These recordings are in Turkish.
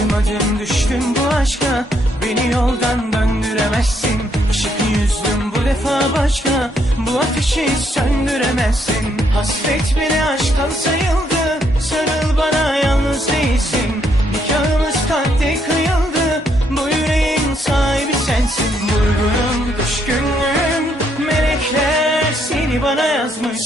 Adım adım düştüm bu aşka. Beni yoldan döndüremezsin. Işık yüzlüm bu defa başka. Bu ateşi söndüremezsin. Hasret bile aşktan sayıldı. Sarıl bana yalnız değilsin. Nikahımız kalpte kıyıldı. Bu yüreğin sahibi sensin. Vurgunum, düşkünlüğüm. Melekler seni bana yazmış.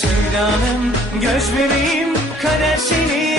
Sevdalım, göz bebeğim Kader seni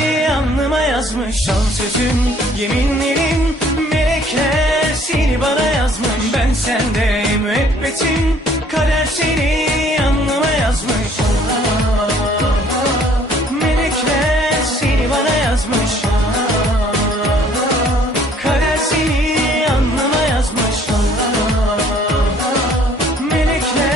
yazmış Son sözüm, yeminlerim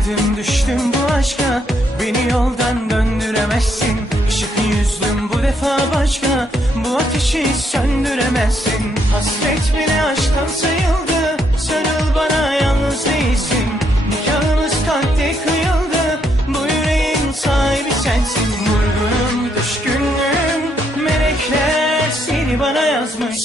adım düştüm bu aşka. Beni yoldan döndüremezsin. Işık yüzlüm bu defa başka. Bu ateşi söndüremezsin. Hasret bile aşktan sayıldı. Sarıl bana yalnız değilsin. Nikahımız kalpte kıyıldı. Bu yüreğin sahibi sensin. Vurgunum, düşkünlüğüm Melekler seni bana yazmış.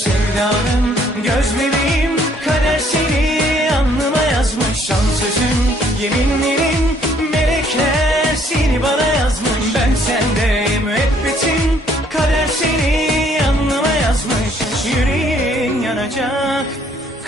Sevdalım, göz bebeğim sözüm, yeminlerim Melekler seni bana yazmış. Ben sende müebbetim Kader seni alnıma yazmış. Yüreğin yanacak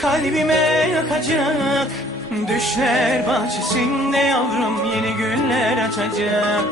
Kalbime yakacak. Düşler bahçesinde yavrum Yeni güller açacak.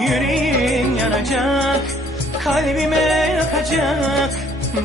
Yüreğin yanacak Kalbime yakacak.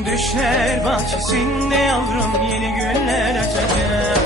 Düşler bahçesinde yavrum Yeni güller açacak